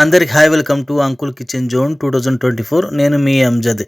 అందరికి hi welcome to uncle kitchen zone two thousand twenty four నేను మీ అంజద్.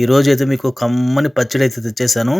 ఈరోజు అయితే మీకు కమ్మని పచ్చడి అయితే తెచ్చేసాను.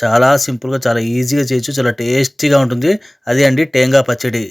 చాలా సింపుల్గా చాలా ఈజీగా చేయొచ్చు చాలా టేస్టీగా ఉంటుంది. అదే అండి టేంగా పచ్చడి.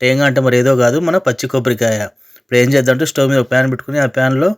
టేంగా అంటే మరి ఏదో కాదు మన పచ్చి కొబ్బరికాయ. ఇప్పుడు ఏం చేద్దామంటే స్టవ్ మీద ఒక ప్యాన్ పెట్టుకుని ఆ ప్యాన్లో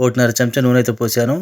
ఒకటిన్నర చెంచా నూనె అయితే పోసాను.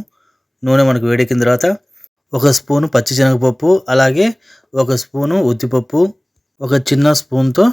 నూనె మనకు వేడెక్కిన తర్వాత ఒక స్పూను పచ్చి శనగపప్పు అలాగే ఒక స్పూను ఉద్దిపప్పు ఒక చిన్న స్పూన్తో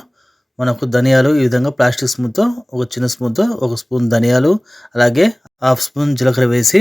మనకు ధనియాలు ఈ విధంగా ప్లాస్టిక్ స్పూన్తో ఒక చిన్న స్పూన్తో ఒక స్పూన్ ధనియాలు అలాగే హాఫ్ స్పూన్ జీలకర్ర వేసి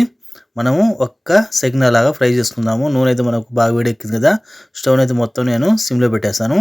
మనము ఒక్క సెకండ్ అలాగా ఫ్రై చేసుకుందాము. నూనె అయితే మనకు బాగా వేడెక్కింది కదా స్టవ్ అయితే మొత్తం నేను సిమ్లో పెట్టేశాను.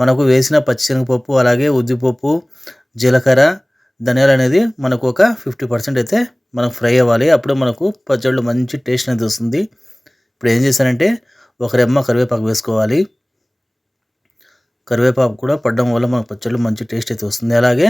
మనకు వేసిన పచ్చిశనగపప్పు అలాగే ఉద్దిపప్పు జీలకర్ర ధనియాలు అనేది మనకు ఒక ఫిఫ్టీ పర్సెంట్ అయితే మనకు ఫ్రై అవ్వాలి. అప్పుడు మనకు పచ్చళ్ళు మంచి టేస్ట్ అనేది వస్తుంది. ఇప్పుడు ఏం చేశానంటే ఒక రెమ్మ కరివేపాకు వేసుకోవాలి. కరివేపాకు కూడా పడడం వల్ల మన పచ్చళ్ళు మంచి టేస్ట్ అయితే వస్తుంది. అలాగే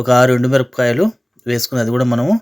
ఒక ఆరు ఎండుమిరపకాయలు వేసుకుని అది కూడా మనము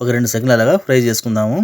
ఒక రెండు సెకండ్లు అలాగా ఫ్రై చేసుకుందాము.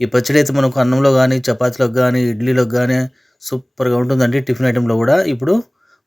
ఈ పచ్చడి అయితే మనకు అన్నంలో కానీ చపాతీలకు కానీ ఇడ్లీలోకి కానీ సూపర్గా ఉంటుందండి టిఫిన్ ఐటెంలో కూడా. ఇప్పుడు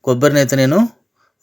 కొబ్బరిని అయితే నేను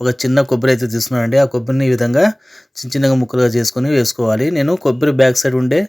ఒక చిన్న కొబ్బరి అయితే తీసుకున్నానండి. ఆ కొబ్బరిని ఈ విధంగా చిన్న చిన్నగా ముక్కలుగా చేసుకొని వేసుకోవాలి. నేను కొబ్బరి బ్యాక్ సైడ్ ఉండే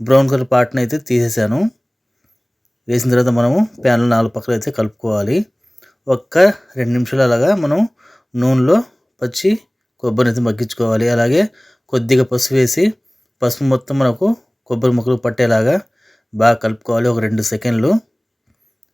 బ్రౌన్ కలర్ పార్ట్ని అయితే తీసేసాను. వేసిన తర్వాత మనము ప్యాన్లో నాలుగు పక్కలు అయితే కలుపుకోవాలి. ఒక్క రెండు నిమిషాలు అలాగా మనం నూనెలో పచ్చి కొబ్బరి అయితే మగ్గించుకోవాలి. అలాగే కొద్దిగా పసుపు వేసి పసుపు మొత్తం మనకు కొబ్బరి ముక్కలు పట్టేలాగా బాగా కలుపుకోవాలి ఒక రెండు సెకండ్లు.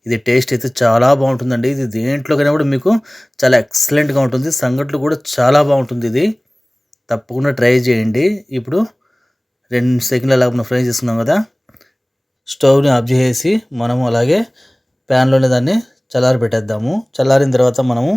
ఇది టేస్ట్ అయితే చాలా బాగుంటుందండి. ఇది దేంట్లోకైనా కూడా మీకు చాలా ఎక్సలెంట్గా ఉంటుంది. సంగట్లు కూడా చాలా బాగుంటుంది ఇది. తప్పకుండా ట్రై చేయండి. ఇప్పుడు రెండు సెకండ్లు అలాగ మనం ఫ్రై చేసుకున్నాం కదా స్టవ్ని ఆఫ్ చేసి మనము అలాగే ప్యాన్లోనే దాన్ని చల్లారి పెట్టేద్దాము. చల్లారిన తర్వాత మనము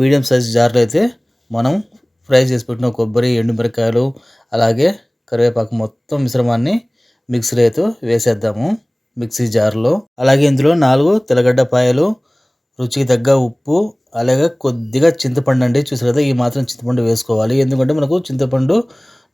మీడియం సైజ్ జార్లో అయితే మనం ఫ్రై చేసి పెట్టిన కొబ్బరి ఎండుమిరకాయలు అలాగే కరివేపాకు మొత్తం మిశ్రమాన్ని మిక్సీలో అయితే వేసేద్దాము మిక్సీ జార్లో. అలాగే ఇందులో నాలుగు తెల్లగడ్డ పాయలు రుచికి తగ్గ ఉప్పు అలాగే కొద్దిగా చింతపండు అండి. చూసారు కదా ఈ మాత్రం చింతపండు వేసుకోవాలి. ఎందుకంటే మనకు చింతపండు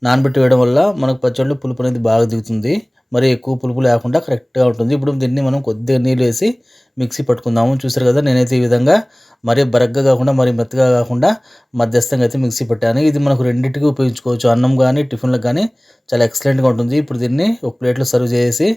నానబెట్టి వేయడం వల్ల మనకు పచ్చళ్ళు పులుపు అనేది బాగా దిగుతుంది. మరి ఎక్కువ పులుపు లేకుండా కరెక్ట్గా ఉంటుంది. ఇప్పుడు దీన్ని మనం కొద్దిగా నీళ్ళు వేసి మిక్సీ పట్టుకుందాము. చూసారు కదా నేనైతే ఈ విధంగా మరీ బరగ్గా కాకుండా మరీ మెత్తగా కాకుండా మధ్యస్థంగా అయితే మిక్సీ పెట్టాను. ఇది మనకు రెండింటికి ఉపయోగించుకోవచ్చు. అన్నం కానీ టిఫిన్లకు కానీ చాలా ఎక్సలెంట్గా ఉంటుంది. ఇప్పుడు దీన్ని ఒక ప్లేట్లో సర్వ్ చేసి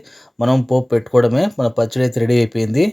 మనం పోపు పెట్టుకోవడమే. మన పచ్చడి అయితే రెడీ అయిపోయింది.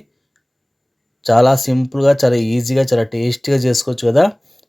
చాలా సింపుల్గా చాలా ఈజీగా చాలా టేస్టీగా చేసుకోవచ్చు కదా.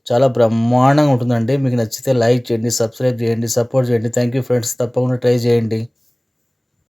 చాలా బ్రహ్మాండంగా ఉంటుందండి. మీకు నచ్చితే లైక్ చేయండి సబ్స్క్రైబ్ చేయండి సపోర్ట్ చేయండి. థ్యాంక్ యూ ఫ్రెండ్స్ తప్పకుండా ట్రై చేయండి.